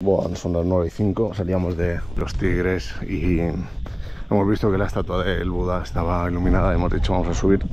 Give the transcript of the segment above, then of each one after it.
Bueno, son las 9 y 5, salíamos de los Tigres y hemos visto que la estatua del Buda estaba iluminada. Hemos dicho, vamos a subir.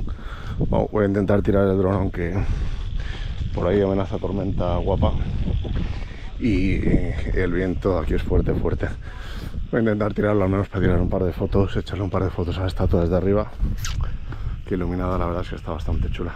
Bueno, voy a intentar tirar el dron, aunque por ahí amenaza tormenta guapa y el viento aquí es fuerte, fuerte. Voy a intentar tirarlo al menos para tirar un par de fotos, echarle un par de fotos a la estatua desde arriba, que iluminada la verdad es que está bastante chula.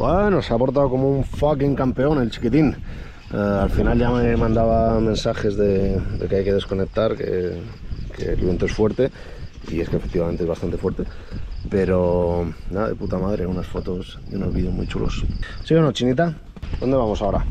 Bueno, se ha portado como un fucking campeón el chiquitín. Eh, al final ya me mandaba mensajes de, que hay que desconectar, que, el viento es fuerte. Y es que efectivamente es bastante fuerte. Pero nada, de puta madre, unas fotos y unos vídeos muy chulos. ¿Sí o no, Chinita? ¿Dónde vamos ahora?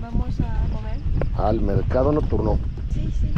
Vamos a comer. Al mercado nocturno. Sí, sí,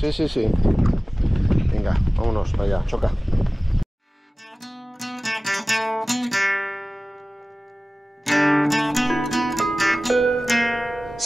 sí. Sí, sí, sí. Venga, vámonos para allá, choca.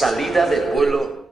salida del vuelo.